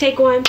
Take one.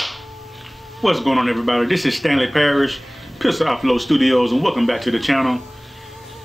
What's going on everybody? This is Stanley Parrish, Pixel Outflow Studios and welcome back to the channel.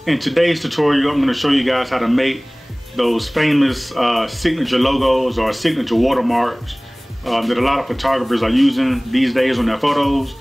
In today's tutorial, I'm going to show you guys how to make those famous uh, signature logos or signature watermarks um, that a lot of photographers are using these days on their photos.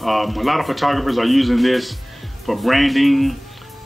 Um, a lot of photographers are using this for branding.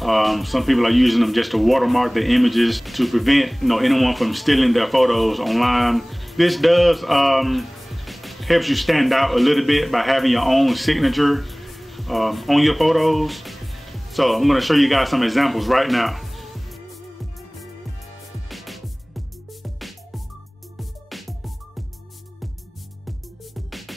Um, some people are using them just to watermark the images to prevent you know anyone from stealing their photos online. This does um, helps you stand out a little bit by having your own signature um, on your photos. So I'm going to show you guys some examples right now.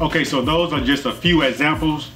Okay, so those are just a few examples.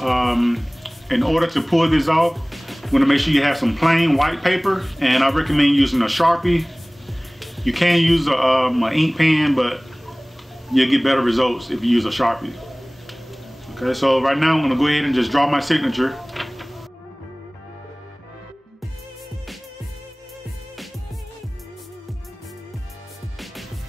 Um, in order to pull this off, you want to make sure you have some plain white paper, and I recommend using a Sharpie. You can use a, um, an ink pen, but you'll get better results if you use a Sharpie. Okay, so right now I'm going to go ahead and just draw my signature.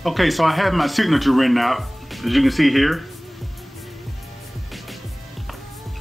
Okay, so I have my signature written out, as you can see here.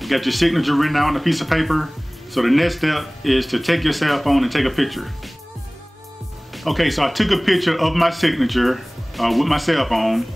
You got your signature written out on a piece of paper. So the next step is to take your cell phone and take a picture. Okay, so I took a picture of my signature uh, with my cell phone.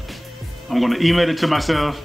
I'm gonna email it to myself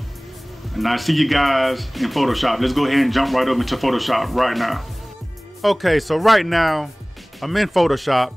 and I see you guys in Photoshop. Let's go ahead and jump right over to Photoshop right now. Okay, so right now I'm in Photoshop.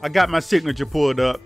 I got my signature pulled up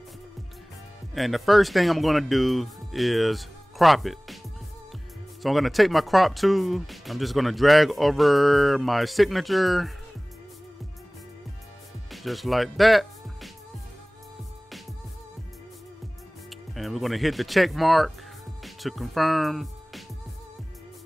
and the first thing I'm gonna do is crop it. So I'm gonna take my crop tool. I'm just gonna drag over my signature. Just like that. And we're gonna hit the check mark to confirm.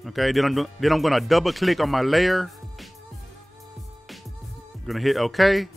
Okay, then I'm, then I'm gonna double click on my layer. I'm gonna hit okay.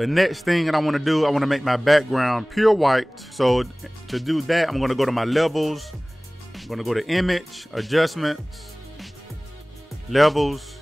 The next thing that I wanna do, I wanna make my background pure white. So to do that, I'm gonna go to my levels. I'm gonna go to image, adjustments, levels.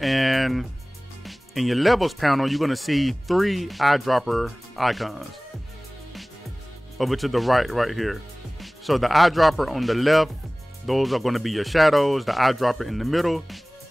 And in your levels panel, you're gonna see three eyedropper icons over to the right, right here. So the eyedropper on the left, those are gonna be your shadows. The eyedropper in the middle,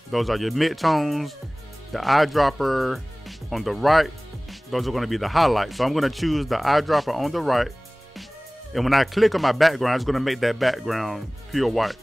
those are your midtones. The eyedropper on the right, those are gonna be the highlights. So I'm gonna choose the eyedropper on the right. And when I click on my background, it's gonna make that background pure white.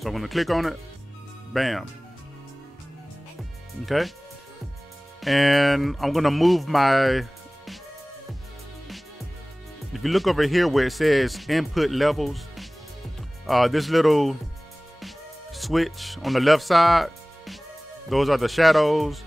So I'm gonna click on it, bam. Okay. And I'm gonna move my, if you look over here where it says input levels, uh, this little switch on the left side, those are the shadows.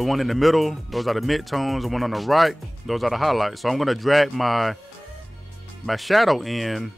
The one in the middle, those are the midtones. The one on the right, those are the highlights. So I'm gonna drag my my shadow in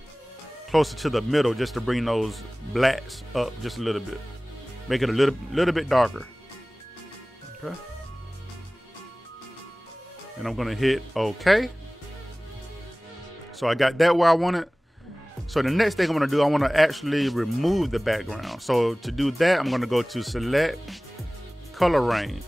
closer to the middle just to bring those blacks up just a little bit. Make it a little little bit darker. Okay. And I'm gonna hit okay. So I got that where I want it. So the next thing I'm gonna do, I wanna actually remove the background. So to do that, I'm gonna go to select color range.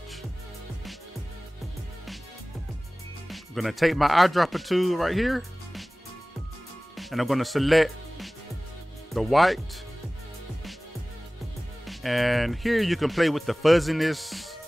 I'm gonna take my eyedropper tool right here and I'm gonna select the white. And here you can play with the fuzziness.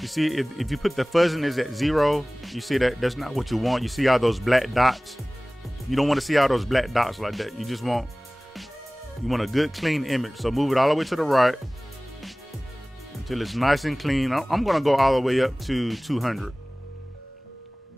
You see, if, if you put the fuzziness at zero, you see that that's not what you want. You see all those black dots. You don't want to see all those black dots like that. You just want, you want a good clean image. So move it all the way to the right until it's nice and clean. I'm gonna go all the way up to 200.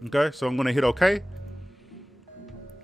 Okay, so I'm gonna hit okay.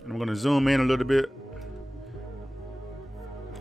And I'm gonna zoom in a little bit.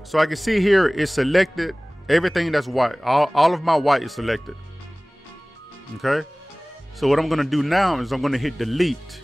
So I can see here it's selected everything that's white. All, all of my white is selected. Okay. So what I'm gonna do now is I'm gonna hit delete.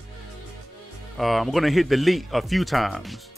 Uh, I'm gonna hit delete a few times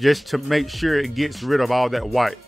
just to make sure it gets rid of all that white.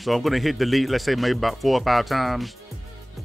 So I'm gonna hit delete, let's say maybe about four or five times.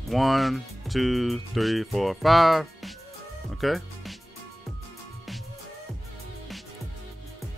One, two, three, four, five. Okay.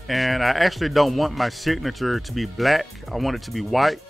And I actually don't want my signature to be black. I want it to be white.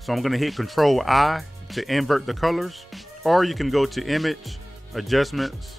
So I'm gonna hit control I to invert the colors, or you can go to image, adjustments,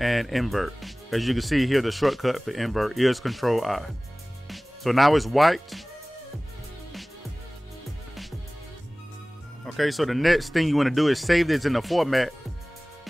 and invert. As you can see here, the shortcut for invert is control I. So now it's white. Okay, so the next thing you want to do is save this in the format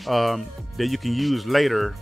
um, that you can use later.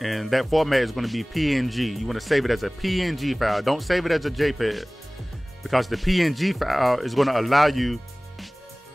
And that format is going to be PNG. You want to save it as a PNG file. Don't save it as a JPEG because the PNG file is going to allow you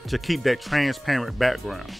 to keep that transparent background.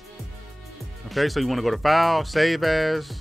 Okay, so you want to go to File, Save As.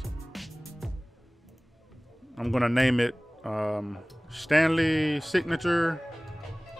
I'm going to name it um, Stanley Signature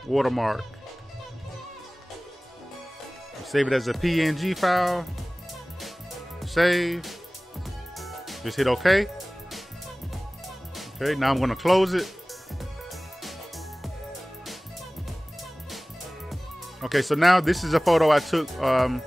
Watermark. Save it as a PNG file. Save. Just hit OK. Okay, now I'm going to close it. Okay, so now this is a photo I took, um,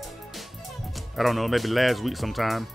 I don't know, maybe last week sometime.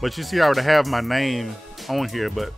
But you see I already have my name on here, but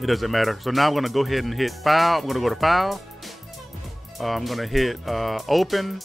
it doesn't matter. So now I'm gonna go ahead and hit file. I'm gonna go to file. Uh, I'm gonna hit uh, open.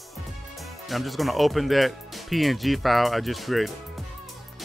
And I'm just gonna open that PNG file I just created.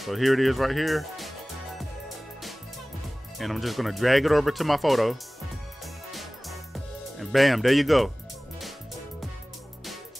So here it is right here. And I'm just gonna drag it over to my photo. And bam, there you go.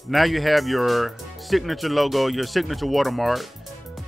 Now you have your signature logo, your signature watermark.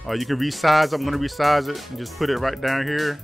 Uh, you can resize. I'm going to resize it and just put it right down here.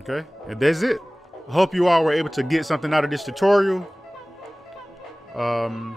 Okay, and that's it. I hope you all were able to get something out of this tutorial. Um,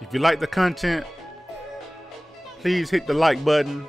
if you like the content, please hit the like button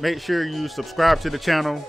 Make sure you subscribe to the channel.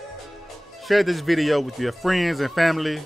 Share this video with your friends and family.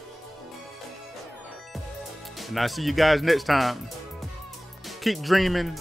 And I'll see you guys next time. Keep dreaming.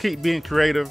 Keep being creative.